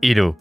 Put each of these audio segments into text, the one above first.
Hello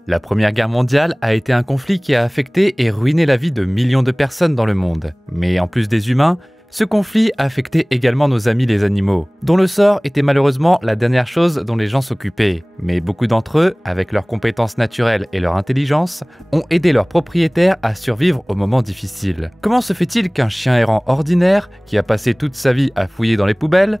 La Première Guerre mondiale a été un conflit qui a affecté et ruiné la vie de millions de personnes dans le monde. Mais en plus des humains, ce conflit a affecté également nos amis les animaux, dont le sort était malheureusement la dernière chose dont les gens s'occupaient. Mais beaucoup d'entre eux, avec leurs compétences naturelles et leur intelligence, ont aidé leurs propriétaires à survivre aux moments difficiles. Comment se fait-il qu'un chien errant ordinaire, qui a passé toute sa vie à fouiller dans les poubelles,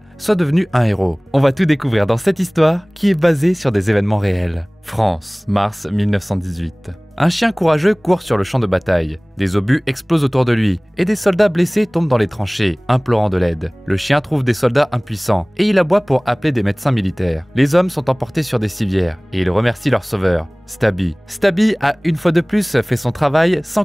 soit devenu un héros? On va tout découvrir dans cette histoire qui est basée sur des événements réels. France, mars 1918. Un chien courageux court sur le champ de bataille. Des obus explosent autour de lui et des soldats blessés tombent dans les tranchées, implorant de l'aide. Le chien trouve des soldats impuissants et il aboie pour appeler des médecins militaires. Les hommes sont emportés sur des civières et ils remercient leur sauveur, Stabby. Stabby a une fois de plus fait son travail sans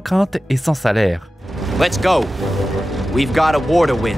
crainte et sans salaire. Let's go. We've got a war to win.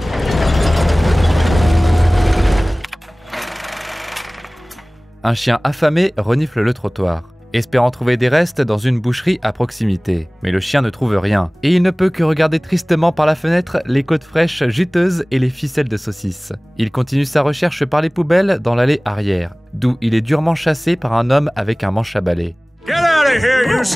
Un chien affamé renifle le trottoir espérant trouver des restes dans une boucherie à proximité. Mais le chien ne trouve rien, et il ne peut que regarder tristement par la fenêtre les côtes fraîches juteuses et les ficelles de saucisses. Il continue sa recherche par les poubelles dans l'allée arrière, d'où il est durement chassé par un homme avec un manche à balai.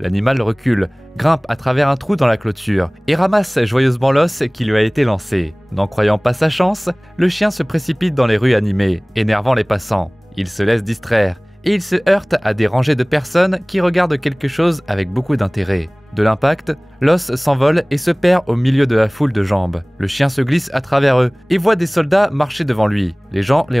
L'animal recule, grimpe à travers un trou dans la clôture et ramasse joyeusement l'os qui lui a été lancé. N'en croyant pas sa chance, le chien se précipite dans les rues animées, énervant les passants. Il se laisse distraire et il se heurte à des rangées de personnes qui regardent quelque chose avec beaucoup d'intérêt. De l'impact, l'os s'envole et se perd au milieu de la foule de jambes. Le chien se glisse à travers eux et voit des soldats marcher devant lui. Les gens les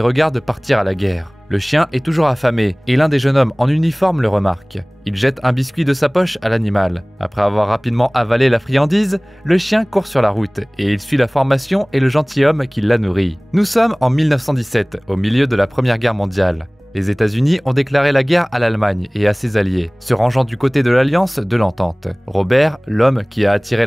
regardent partir à la guerre. Le chien est toujours affamé et l'un des jeunes hommes en uniforme le remarque. Il jette un biscuit de sa poche à l'animal. Après avoir rapidement avalé la friandise, le chien court sur la route et il suit la formation et le gentilhomme qui l'a nourri. Nous sommes en 1917, au milieu de la Première Guerre mondiale. Les États-Unis ont déclaré la guerre à l'Allemagne et à ses alliés, se rangeant du côté de l'alliance de l'entente. Robert, l'homme qui a attiré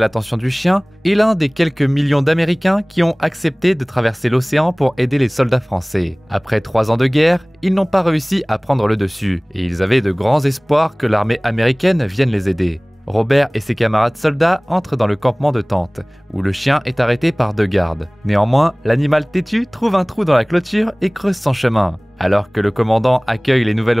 l'attention du chien, est l'un des quelques millions d'Américains qui ont accepté de traverser l'océan pour aider les soldats français. Après trois ans de guerre, ils n'ont pas réussi à prendre le dessus, et ils avaient de grands espoirs que l'armée américaine vienne les aider. Robert et ses camarades soldats entrent dans le campement de tente, où le chien est arrêté par deux gardes. Néanmoins, l'animal têtu trouve un trou dans la clôture et creuse son chemin. Alors que le commandant accueille les nouvelles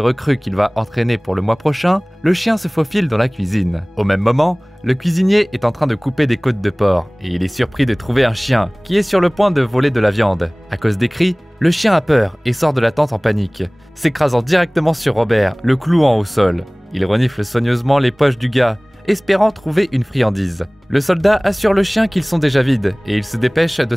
recrues qu'il va entraîner pour le mois prochain, le chien se faufile dans la cuisine. Au même moment, le cuisinier est en train de couper des côtes de porc et il est surpris de trouver un chien qui est sur le point de voler de la viande. À cause des cris, le chien a peur et sort de la tente en panique, s'écrasant directement sur Robert, le clouant au sol. Il renifle soigneusement les poches du gars espérant trouver une friandise. Le soldat assure le chien qu'ils sont déjà vides et il se dépêche de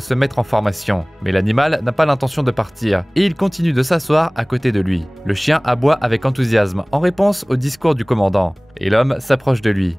se mettre en formation. Mais l'animal n'a pas l'intention de partir et il continue de s'asseoir à côté de lui. Le chien aboie avec enthousiasme en réponse au discours du commandant et l'homme s'approche de lui.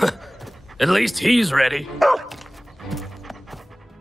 At least he's ready.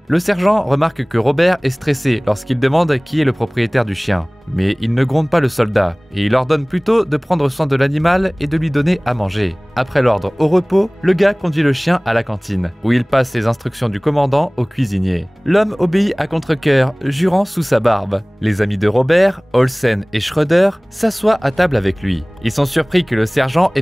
Le sergent remarque que Robert est stressé lorsqu'il demande qui est le propriétaire du chien. Mais il ne gronde pas le soldat, et il ordonne plutôt de prendre soin de l'animal et de lui donner à manger. Après l'ordre au repos, le gars conduit le chien à la cantine, où il passe les instructions du commandant au cuisinier. L'homme obéit à contre-coeur, jurant sous sa barbe. Les amis de Robert, Olsen et Schroeder, s'assoient à table avec lui. Ils sont surpris que le sergent ait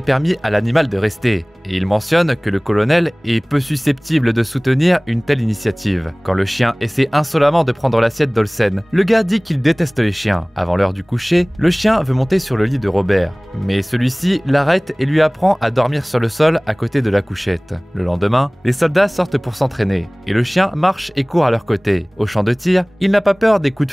permis à l'animal de rester, et ils mentionnent que le colonel est peu susceptible de soutenir une telle initiative. Quand le chien essaie insolemment de prendre l'assiette d'Olsen, le gars dit qu'il déteste les chiens. Avant l'heure du coucher, le chien veut monter sur le lit de Robert, mais celui-ci l'arrête et lui apprend à dormir sur le sol à côté de la couchette. Le lendemain, les soldats sortent pour s'entraîner, et le chien marche et court à leur côté. Au champ de tir, il n'a pas peur des coups de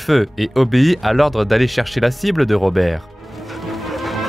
feu et obéit à l'ordre d'aller chercher la cible de Robert.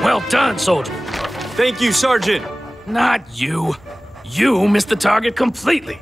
Well done, soldier. Thank you, Sergeant. Not you. You missed the target completely.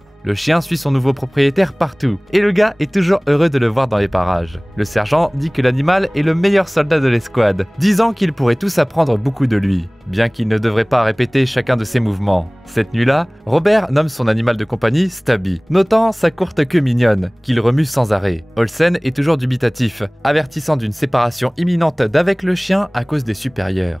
Le chien suit son nouveau propriétaire partout, et le gars est toujours heureux de le voir dans les parages. Le sergent dit que l'animal est le meilleur soldat de l'escouade, disant qu'ils pourraient tous apprendre beaucoup de lui, bien qu'il ne devrait pas répéter chacun de ses mouvements. Cette nuit-là, Robert nomme son animal de compagnie Stabby, notant sa courte queue mignonne, qu'il remue sans arrêt. Olsen est toujours dubitatif, avertissant d'une séparation imminente d'avec le chien à cause des supérieurs.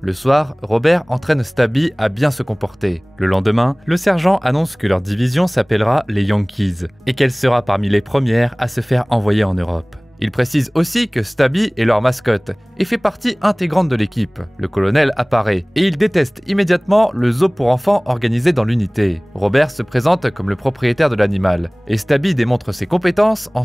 Le soir, Robert entraîne Stabby à bien se comporter. Le lendemain, le sergent annonce que leur division s'appellera les Yankees, et qu'elle sera parmi les premières à se faire envoyer en Europe. Il précise aussi que Stabby est leur mascotte et fait partie intégrante de l'équipe. Le colonel apparaît et il déteste immédiatement le zoo pour enfants organisé dans l'unité. Robert se présente comme le propriétaire de l'animal et Stabby démontre ses compétences en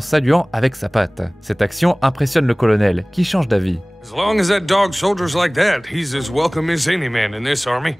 saluant avec sa patte. Cette action impressionne le colonel qui change d'avis. As long as that dog soldiers like that, he's as welcome as any man in this army.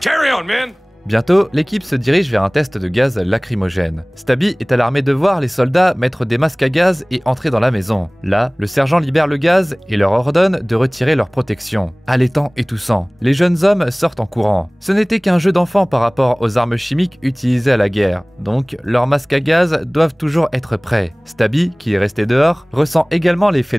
Carry on, man! Bientôt, l'équipe se dirige vers un test de gaz lacrymogène. Stabby est alarmé de voir les soldats mettre des masques à gaz et entrer dans la maison. Là, le sergent libère le gaz et leur ordonne de retirer leur protection. Allaitant et toussant, les jeunes hommes sortent en courant. Ce n'était qu'un jeu d'enfant par rapport aux armes chimiques utilisées à la guerre, donc leurs masques à gaz doivent toujours être prêts. Stabby, qui est resté dehors, ressent également l'effet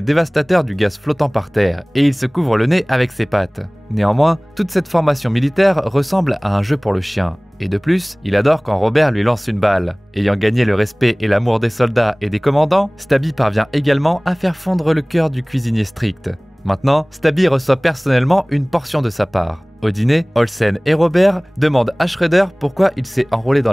dévastateur du gaz flottant par terre et il se couvre le nez avec ses pattes. Néanmoins, toute cette formation militaire ressemble à un jeu pour le chien. Et de plus, il adore quand Robert lui lance une balle. Ayant gagné le respect et l'amour des soldats et des commandants, Stabby parvient également à faire fondre le cœur du cuisinier strict. Maintenant, Stabby reçoit personnellement une portion de sa part. Au dîner, Olsen et Robert demandent à Schroeder pourquoi il s'est enrôlé dans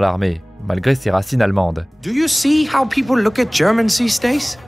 l'armée, malgré ses racines allemandes. Do you see how people look at Germans these days?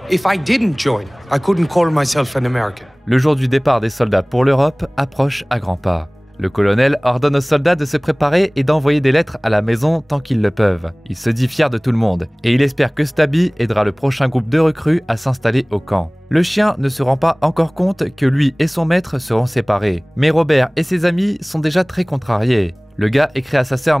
If I didn't join, I couldn't call myself an American. Le jour du départ des soldats pour l'Europe approche à grands pas. Le colonel ordonne aux soldats de se préparer et d'envoyer des lettres à la maison tant qu'ils le peuvent. Il se dit fier de tout le monde et il espère que Stabby aidera le prochain groupe de recrues à s'installer au camp. Le chien ne se rend pas encore compte que lui et son maître seront séparés, mais Robert et ses amis sont déjà très contrariés. Le gars écrit à sa sœur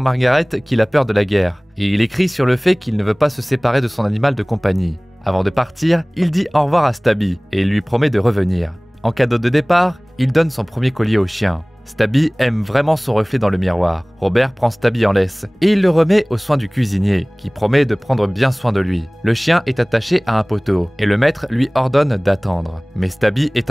Margaret qu'il a peur de la guerre, et il écrit sur le fait qu'il ne veut pas se séparer de son animal de compagnie. Avant de partir, il dit au revoir à Stabby et lui promet de revenir. En cadeau de départ, il donne son premier collier au chien. Stabby aime vraiment son reflet dans le miroir. Robert prend Stabby en laisse et il le remet aux soins du cuisinier, qui promet de prendre bien soin de lui. Le chien est attaché à un poteau et le maître lui ordonne d'attendre. Mais Stabby est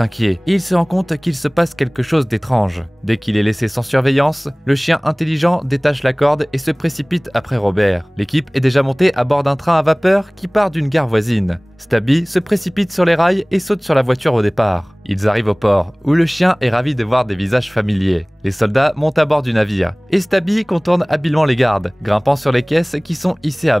inquiet et il se rend compte qu'il se passe quelque chose d'étrange. Dès qu'il est laissé sans surveillance, le chien intelligent détache la corde et se précipite après Robert. L'équipe est déjà montée à bord d'un train à vapeur qui part d'une gare voisine. Stabby se précipite sur les rails et saute sur la voiture au départ. Ils arrivent au port, où le chien est ravi de voir des visages familiers. Les soldats montent à bord du navire, et Stabby contourne habilement les gardes, grimpant sur les caisses qui sont hissées à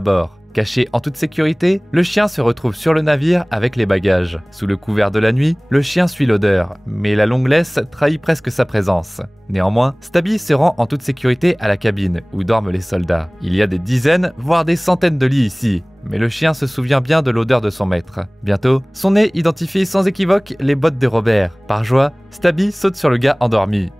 bord. Caché en toute sécurité, le chien se retrouve sur le navire avec les bagages. Sous le couvert de la nuit, le chien suit l'odeur, mais la longue laisse trahit presque sa présence. Néanmoins, Stabby se rend en toute sécurité à la cabine où dorment les soldats. Il y a des dizaines, voire des centaines de lits ici, mais le chien se souvient bien de l'odeur de son maître. Bientôt, son nez identifie sans équivoque les bottes de Robert. Par joie, Stabby saute sur le gars endormi,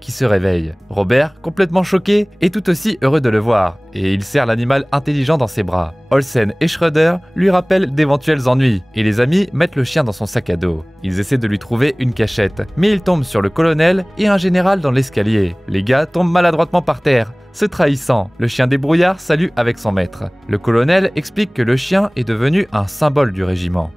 qui se réveille. Robert, complètement choqué, est tout aussi heureux de le voir, et il serre l'animal intelligent dans ses bras. Olsen et Schroeder lui rappellent d'éventuels ennuis, et les amis mettent le chien dans son sac à dos. Ils essaient de lui trouver une cachette, mais ils tombent sur le colonel et un général dans l'escalier. Les gars tombent maladroitement par terre, se trahissant, le chien débrouillard salue avec son maître. Le colonel explique que le chien est devenu un symbole du régiment.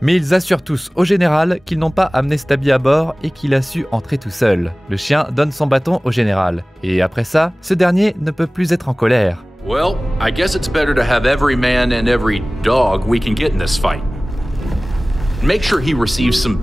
Mais ils assurent tous au général qu'ils n'ont pas amené Stabby à bord et qu'il a su entrer tout seul. Le chien donne son bâton au général. Et après ça, ce dernier ne peut plus être en colère. Well, I guess it's better to have every man and every dog we can get in this fight. Make sure he receives some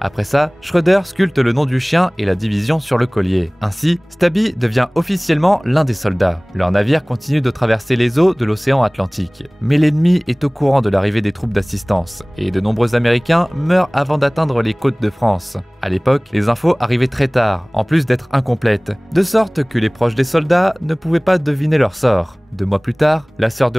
Après ça, Schroeder sculpte le nom du chien et la division sur le collier. Ainsi, Stabby devient officiellement l'un des soldats. Leur navire continue de traverser les eaux de l'océan Atlantique. Mais l'ennemi est au courant de l'arrivée des troupes d'assistance, et de nombreux Américains meurent avant d'atteindre les côtes de France. À l'époque, les infos arrivaient très tard, en plus d'être incomplètes, de sorte que les proches des soldats ne pouvaient pas deviner leur sort. Deux mois plus tard, la sœur de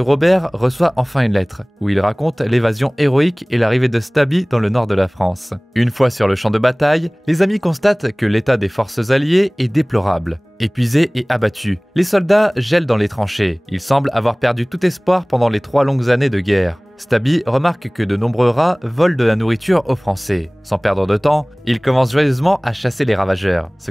Robert reçoit enfin une lettre, où il raconte l'évasion héroïque et l'arrivée de Stabby dans le nord de la France. Une fois sur le champ de bataille, les amis constatent que l'état des forces alliées est déplorable. Épuisés et abattus, les soldats gèlent dans les tranchées. Ils semblent avoir perdu tout espoir pendant les trois longues années de guerre. Stabby remarque que de nombreux rats volent de la nourriture aux Français. Sans perdre de temps, il commence joyeusement à chasser les ravageurs, ce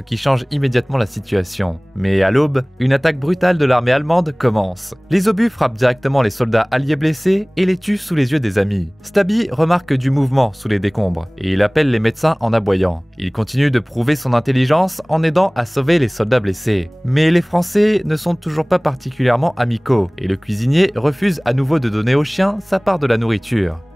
qui change immédiatement la situation. Mais à l'aube, une attaque brutale de l'armée allemande commence. Les obus frappent directement les soldats alliés blessés et les tuent sous les yeux des amis. Stabby remarque du mouvement sous les décombres et il appelle les médecins en aboyant. Il continue de prouver son intelligence en aidant à sauver les soldats blessés. Mais les Français ne sont toujours pas particulièrement amicaux et le cuisinier refuse à nouveau de donner au chien sa part de la nourriture.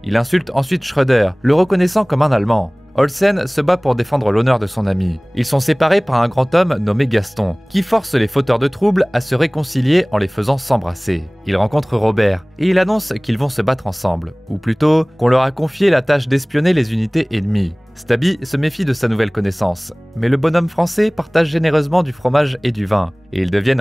Il insulte ensuite Schröder, le reconnaissant comme un Allemand. Olsen se bat pour défendre l'honneur de son ami. Ils sont séparés par un grand homme nommé Gaston, qui force les fauteurs de troubles à se réconcilier en les faisant s'embrasser. Il rencontre Robert et il annonce qu'ils vont se battre ensemble, ou plutôt qu'on leur a confié la tâche d'espionner les unités ennemies. Stabby se méfie de sa nouvelle connaissance, mais le bonhomme français partage généreusement du fromage et du vin, et ils deviennent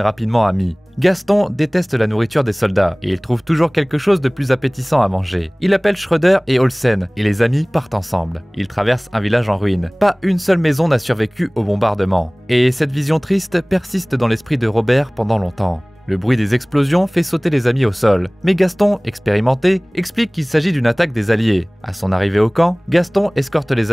rapidement amis. Gaston déteste la nourriture des soldats, et il trouve toujours quelque chose de plus appétissant à manger. Il appelle Schröder et Olsen, et les amis partent ensemble. Ils traversent un village en ruine. Pas une seule maison n'a survécu au bombardement, et cette vision triste persiste dans l'esprit de Robert pendant longtemps. Le bruit des explosions fait sauter les amis au sol, mais Gaston, expérimenté, explique qu'il s'agit d'une attaque des Alliés. À son arrivée au camp, Gaston escorte les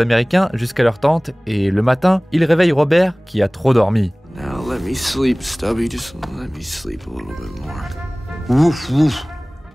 Américains jusqu'à leur tente et le matin, il réveille Robert qui a trop dormi. Now let me sleep, Stubby. Just let me sleep a little bit more. Woof, woof.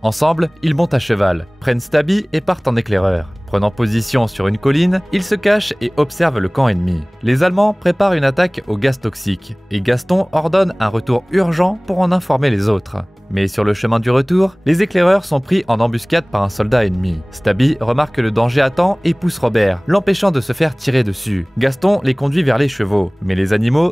Ensemble, ils montent à cheval, prennent Stabby et partent en éclaireur. Prenant position sur une colline, ils se cachent et observent le camp ennemi. Les Allemands préparent une attaque au gaz toxique, et Gaston ordonne un retour urgent pour en informer les autres. Mais sur le chemin du retour, les éclaireurs sont pris en embuscade par un soldat ennemi. Stabby remarque le danger à temps et pousse Robert, l'empêchant de se faire tirer dessus. Gaston les conduit vers les chevaux, mais les animaux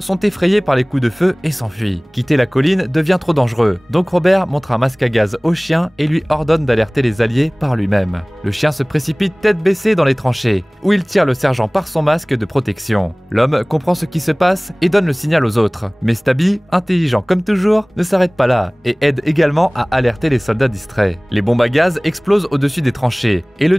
sont effrayés par les coups de feu et s'enfuient. Quitter la colline devient trop dangereux, donc Robert montre un masque à gaz au chien et lui ordonne d'alerter les alliés par lui-même. Le chien se précipite tête baissée dans les tranchées, où il tire le sergent par son masque de protection. L'homme comprend ce qui se passe et donne le signal aux autres, mais Stabby, intelligent comme toujours, ne s'arrête pas là et aide également à alerter les soldats distraits. Les bombes à gaz explosent au-dessus des tranchées et le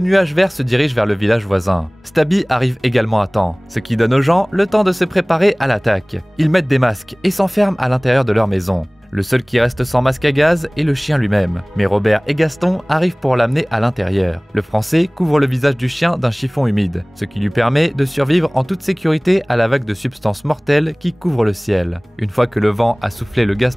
nuage vert se dirige vers le village voisin. Stabby arrive également à temps, ce qui donne aux gens le temps de se préparer à l'attaque. Ils mettent des masques et s'enferment à l'intérieur de leur maison. Le seul qui reste sans masque à gaz est le chien lui-même, mais Robert et Gaston arrivent pour l'amener à l'intérieur. Le français couvre le visage du chien d'un chiffon humide, ce qui lui permet de survivre en toute sécurité à la vague de substances mortelles qui couvre le ciel. Une fois que le vent a soufflé le gaz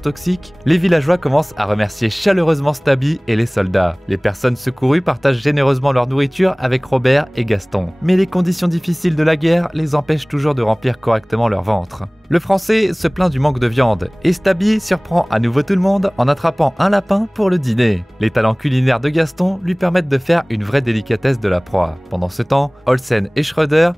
toxique, les villageois commencent à remercier chaleureusement Stabby et les soldats. Les personnes secourues partagent généreusement leur nourriture avec Robert et Gaston, mais les conditions difficiles de la guerre les empêchent toujours de remplir correctement leur ventre. Le français se plaint du manque de viande, et Stabby surprend à nouveau tout le monde en attrapant un lapin pour le dîner. Les talents culinaires de Gaston lui permettent de faire une vraie délicatesse de la proie. Pendant ce temps, Olsen et Schröder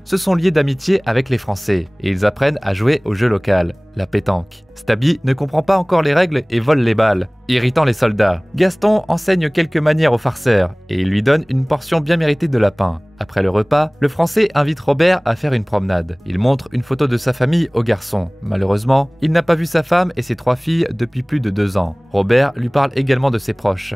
se sont liés d'amitié avec les Français, et ils apprennent à jouer au jeu local la pétanque. Stabby ne comprend pas encore les règles et vole les balles, irritant les soldats. Gaston enseigne quelques manières au farceur et il lui donne une portion bien méritée de lapin. Après le repas, le Français invite Robert à faire une promenade. Il montre une photo de sa famille au garçon. Malheureusement, il n'a pas vu sa femme et ses trois filles depuis plus de deux ans. Robert lui parle également de ses proches.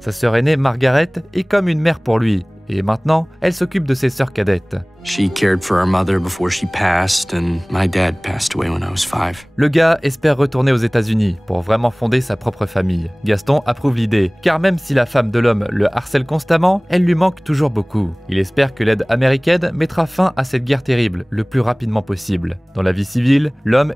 Sa sœur aînée, Margaret, est comme une mère pour lui. Et maintenant, elle s'occupe de ses sœurs cadettes. She cared for her mother before she passed, and my dad passed away when I was five. Le gars espère retourner aux États-Unis pour vraiment fonder sa propre famille. Gaston approuve l'idée, car même si la femme de l'homme le harcèle constamment, elle lui manque toujours beaucoup. Il espère que l'aide américaine mettra fin à cette guerre terrible le plus rapidement possible. Dans la vie civile, l'homme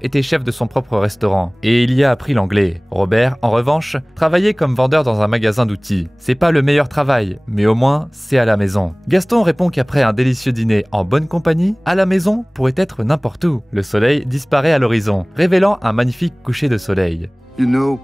était chef de son propre restaurant et il y a appris l'anglais. Robert, en revanche, travaillait comme vendeur dans un magasin d'outils. C'est pas le meilleur travail, mais au moins c'est à la maison. Gaston répond qu'après un délicieux dîner en bonne compagnie, à la maison pourrait être n'importe où. Le soleil disparaît à l'horizon, révélant un magnifique coucher de soleil. You know,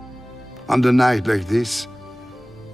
on the night like this,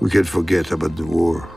we can forget about the war.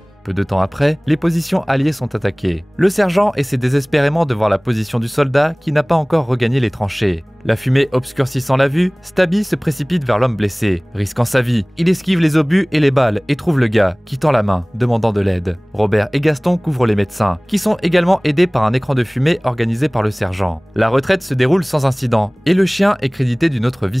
Peu de temps après, les positions alliées sont attaquées. Le sergent essaie désespérément de voir la position du soldat qui n'a pas encore regagné les tranchées. La fumée obscurcissant la vue, Stabby se précipite vers l'homme blessé. Risquant sa vie, il esquive les obus et les balles et trouve le gars, qui tend la main, demandant de l'aide. Robert et Gaston couvrent les médecins, qui sont également aidés par un écran de fumée organisé par le sergent. La retraite se déroule sans incident, et le chien est crédité d'une autre vie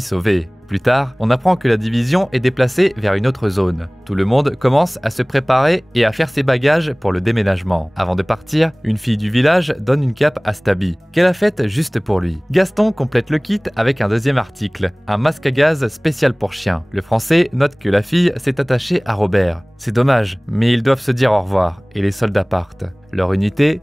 sauvée. Plus tard, on apprend que la division est déplacée vers une autre zone. Tout le monde commence à se préparer et à faire ses bagages pour le déménagement. Avant de partir, une fille du village donne une cape à Stabby, qu'elle a faite juste pour lui. Gaston complète le kit avec un deuxième article, un masque à gaz spécial pour chien. Le français note que la fille s'est attachée à Robert. C'est dommage, mais ils doivent se dire au revoir et les soldats partent. Leur unité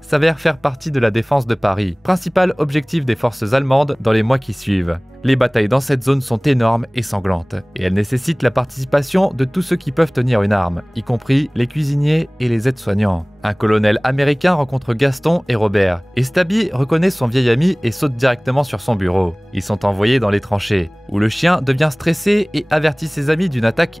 s'avère faire partie de la défense de Paris, principal objectif des forces allemandes dans les mois qui suivent. Les batailles dans cette zone sont énormes et sanglantes, et elles nécessitent la participation de tous ceux qui peuvent tenir une arme, y compris les cuisiniers et les aides-soignants. Un colonel américain rencontre Gaston et Robert, et Stabby reconnaît son vieil ami et saute directement sur son bureau. Ils sont envoyés dans les tranchées, où le chien devient stressé et avertit ses amis d'une attaque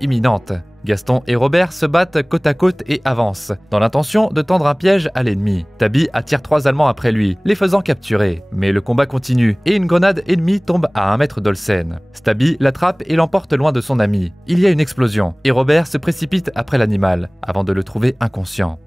imminente. Gaston et Robert se battent côte à côte et avancent, dans l'intention de tendre un piège à l'ennemi. Tabi attire trois Allemands après lui, les faisant capturer. Mais le combat continue, et une grenade ennemie tombe à un mètre d'Olsen. Stabi l'attrape et l'emporte loin de son ami. Il y a une explosion, et Robert se précipite après l'animal, avant de le trouver inconscient.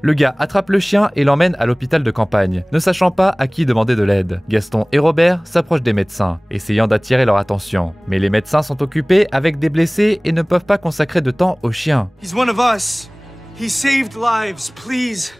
Le gars attrape le chien et l'emmène à l'hôpital de campagne, ne sachant pas à qui demander de l'aide. Gaston et Robert s'approchent des médecins, essayant d'attirer leur attention. Mais les médecins sont occupés avec des blessés et ne peuvent pas consacrer de temps au chien. He's one of us. He saved lives. Please.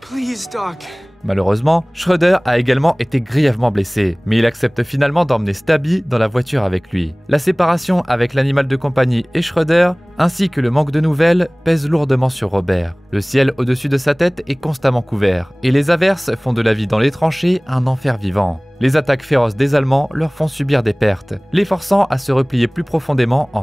Please, Doc. Malheureusement, Schroeder a également été grièvement blessé, mais il accepte finalement d'emmener Stabby dans la voiture avec lui. La séparation avec l'animal de compagnie et Schroeder, ainsi que le manque de nouvelles, pèsent lourdement sur Robert. Le ciel au-dessus de sa tête est constamment couvert, et les averses font de la vie dans les tranchées un enfer vivant. Les attaques féroces des Allemands leur font subir des pertes, les forçant à se replier plus profondément en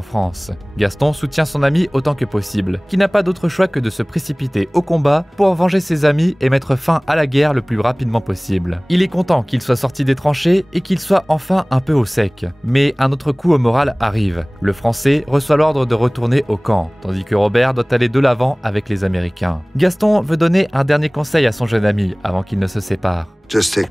France. Gaston soutient son ami autant que possible, qui n'a pas d'autre choix que de se précipiter au combat pour venger ses amis et mettre fin à la guerre le plus rapidement possible. Il est content qu'il soit sorti des tranchées et qu'il soit enfin un peu au sec. Mais un autre coup au moral arrive. Le Français reçoit l'ordre de retourner au camp, tandis que Robert doit aller de l'avant avec les Américains. Gaston veut donner un dernier conseil à son jeune ami avant qu'il ne se sépare. Just take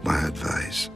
my advice.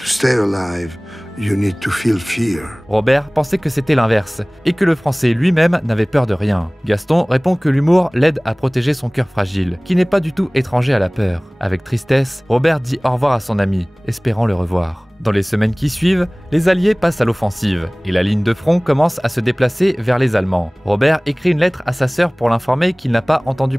To stay alive, you need to feel fear. Robert pensait que c'était l'inverse, et que le français lui-même n'avait peur de rien. Gaston répond que l'humour l'aide à protéger son cœur fragile, qui n'est pas du tout étranger à la peur. Avec tristesse, Robert dit au revoir à son ami, espérant le revoir. Dans les semaines qui suivent, les Alliés passent à l'offensive, et la ligne de front commence à se déplacer vers les Allemands. Robert écrit une lettre à sa sœur pour l'informer qu'il n'a pas entendu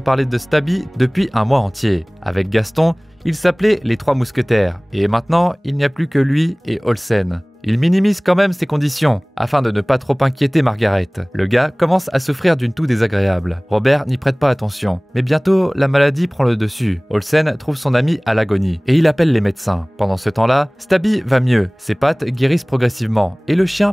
parler de Stabby depuis un mois entier. Avec Gaston, il s'appelait les Trois Mousquetaires, et maintenant il n'y a plus que lui et Olsen. Il minimise quand même ses conditions, afin de ne pas trop inquiéter Margaret. Le gars commence à souffrir d'une toux désagréable. Robert n'y prête pas attention, mais bientôt la maladie prend le dessus. Olsen trouve son ami à l'agonie, et il appelle les médecins. Pendant ce temps-là, Stabby va mieux, ses pattes guérissent progressivement, et le chien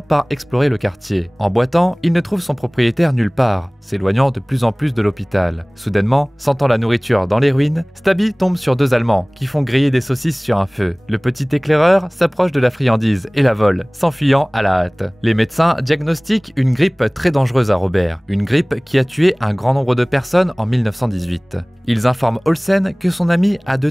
part explorer le quartier. En boitant, il ne trouve son propriétaire nulle part, s'éloignant de plus en plus de l'hôpital. Soudainement, sentant la nourriture dans les ruines, Stabby tombe sur deux Allemands, qui font griller des saucisses sur un feu. Le petit éclaireur s'approche de la friandise et la s'enfuyant à la hâte. Les médecins diagnostiquent une grippe très dangereuse à Robert, une grippe qui a tué un grand nombre de personnes en 1918. Ils informent Olsen que son ami a de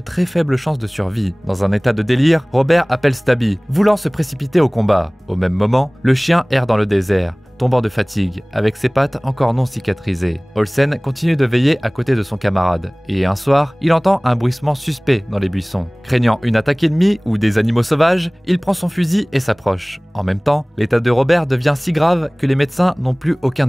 très faibles chances de survie. Dans un état de délire, Robert appelle Stabby, voulant se précipiter au combat. Au même moment, le chien erre dans le désert tombant de fatigue, avec ses pattes encore non cicatrisées. Olsen continue de veiller à côté de son camarade, et un soir, il entend un bruissement suspect dans les buissons. Craignant une attaque ennemie ou des animaux sauvages, il prend son fusil et s'approche. En même temps, l'état de Robert devient si grave que les médecins n'ont plus aucun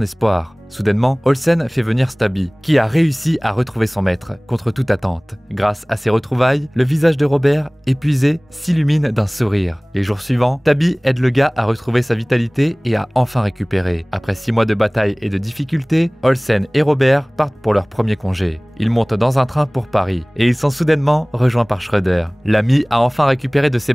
espoir. Soudainement, Olsen fait venir Stabby, qui a réussi à retrouver son maître, contre toute attente. Grâce à ces retrouvailles, le visage de Robert, épuisé, s'illumine d'un sourire. Les jours suivants, Stabby aide le gars à retrouver sa vitalité et à enfin récupérer. Après six mois de bataille et de difficultés, Olsen et Robert partent pour leur premier congé. Ils montent dans un train pour Paris et ils sont soudainement rejoints par Schroeder. L'ami a enfin récupéré de ses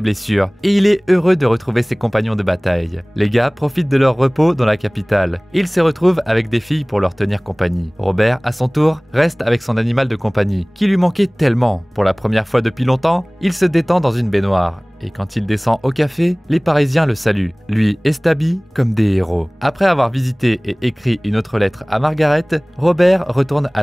blessures et il est heureux de retrouver ses compagnons de bataille. Les gars profitent de leur repos dans la capitale. Ils se retrouvent avec des filles pour leur tenir compagnie. Robert, à son tour, reste avec son animal de compagnie qui lui manquait tellement. Pour la première fois depuis longtemps, il se détend dans une baignoire et quand il descend au café, les Parisiens le saluent, lui et Stabby comme des héros. Après avoir visité et écrit une autre lettre à Margaret, Robert retourne à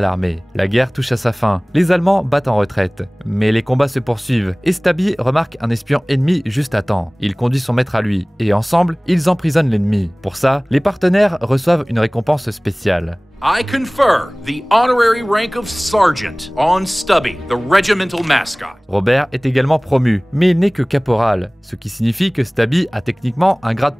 l'armée. La guerre touche à sa fin, les Allemands battent en retraite, mais les combats se poursuivent et remarque un espion ennemi juste à temps. Il conduit son maître à lui et ensemble, ils emprisonnent l'ennemi. Pour ça, les partenaires reçoivent une récompense spéciale. I confer the honorary rank of sergeant on Stubby, the regimental mascot. Robert est également promu, mais il n'est que caporal, ce qui signifie que Stabby a techniquement un grade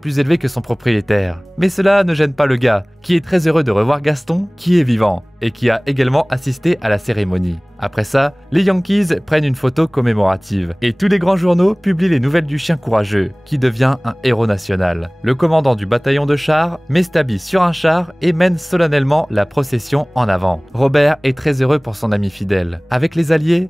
plus élevé que son propriétaire. Mais cela ne gêne pas le gars, qui est très heureux de revoir Gaston, qui est vivant, et qui a également assisté à la cérémonie. Après ça, les Yankees prennent une photo commémorative, et tous les grands journaux publient les nouvelles du chien courageux, qui devient un héros national. Le commandant du bataillon de chars met sur un char et mène solennellement la procession en avant. Robert est très heureux pour son ami fidèle. Avec les alliés,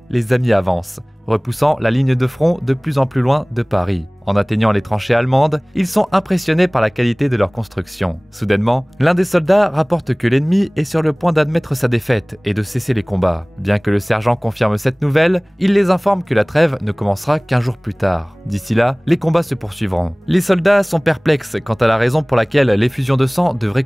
les amis avancent repoussant la ligne de front de plus en plus loin de Paris. En atteignant les tranchées allemandes, ils sont impressionnés par la qualité de leur construction. Soudainement, l'un des soldats rapporte que l'ennemi est sur le point d'admettre sa défaite et de cesser les combats. Bien que le sergent confirme cette nouvelle, il les informe que la trêve ne commencera qu'un jour plus tard. D'ici là, les combats se poursuivront. Les soldats sont perplexes quant à la raison pour laquelle l'effusion de sang devrait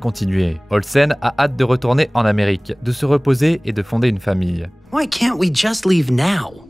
continuer. Olsen a hâte de retourner en Amérique, de se reposer et de fonder une famille. Why can't we just leave now?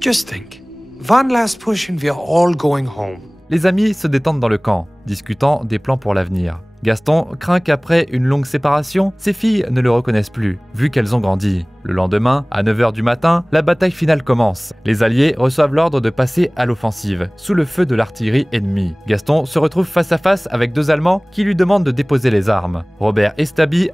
Just think. One last push and we're all going home. Les amis se détendent dans le camp, discutant des plans pour l'avenir. Gaston craint qu'après une longue séparation, ses filles ne le reconnaissent plus, vu qu'elles ont grandi. Le lendemain, à 9h du matin, la bataille finale commence. Les Alliés reçoivent l'ordre de passer à l'offensive, sous le feu de l'artillerie ennemie. Gaston se retrouve face à face avec deux Allemands qui lui demandent de déposer les armes. Robert et Staby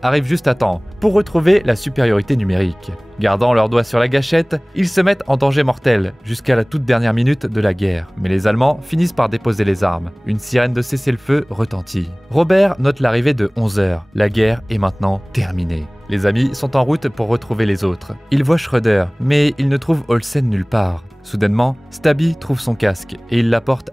arrivent juste à temps, pour retrouver la supériorité numérique. Gardant leurs doigts sur la gâchette, ils se mettent en danger mortel jusqu'à la toute dernière minute de la guerre. Mais les Allemands finissent par déposer les armes. Une sirène de cessez-le-feu retentit. Robert note l'arrivée de 11h. La guerre est maintenant terminée. Les amis sont en route pour retrouver les autres. Ils voient Schroeder, mais ils ne trouvent Olsen nulle part. Soudainement, Stabby trouve son casque et il l'apporte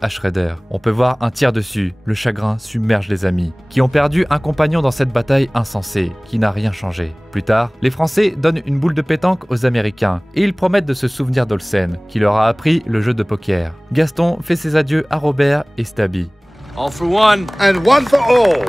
à Shredder. On peut voir un tir dessus. Le chagrin submerge les amis, qui ont perdu un compagnon dans cette bataille insensée, qui n'a rien changé. Plus tard, les Français donnent une boule de pétanque aux Américains et ils promettent de se souvenir d'Olsen, qui leur a appris le jeu de poker. Gaston fait ses adieux à Robert et Stabby. All for one. And one for all.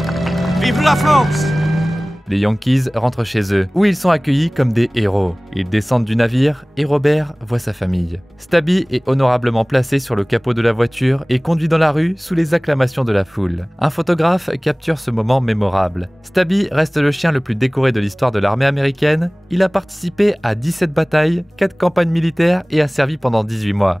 Les Yankees rentrent chez eux, où ils sont accueillis comme des héros. Ils descendent du navire et Robert voit sa famille. Stabby est honorablement placé sur le capot de la voiture et conduit dans la rue sous les acclamations de la foule. Un photographe capture ce moment mémorable. Stabby reste le chien le plus décoré de l'histoire de l'armée américaine. Il a participé à 17 batailles, 4 campagnes militaires et a servi pendant 18 mois.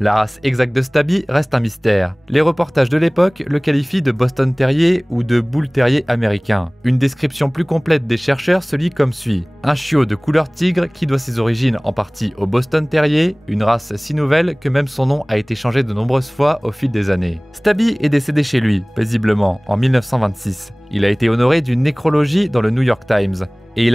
La race exacte de Stabby reste un mystère. Les reportages de l'époque le qualifient de Boston Terrier ou de Bull Terrier américain. Une description plus complète des chercheurs se lit comme suit. Un chiot de couleur tigre qui doit ses origines en partie au Boston Terrier, une race si nouvelle que même son nom a été changé de nombreuses fois au fil des années. Stabby est décédé chez lui, paisiblement, en 1926. Il a été honoré d'une nécrologie dans le New York Times, et il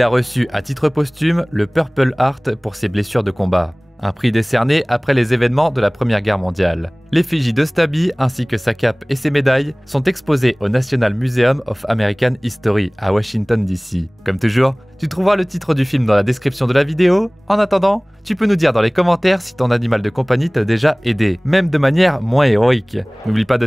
a reçu à titre posthume le Purple Heart pour ses blessures de combat un prix décerné après les événements de la Première Guerre mondiale. L'effigie de Stabby ainsi que sa cape et ses médailles sont exposées au National Museum of American History à Washington DC. Comme toujours, tu trouveras le titre du film dans la description de la vidéo. En attendant, tu peux nous dire dans les commentaires si ton animal de compagnie t'a déjà aidé, même de manière moins héroïque. N'oublie pas de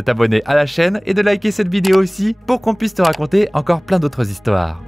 t'abonner à la chaîne et de liker cette vidéo aussi pour qu'on puisse te raconter encore plein d'autres histoires.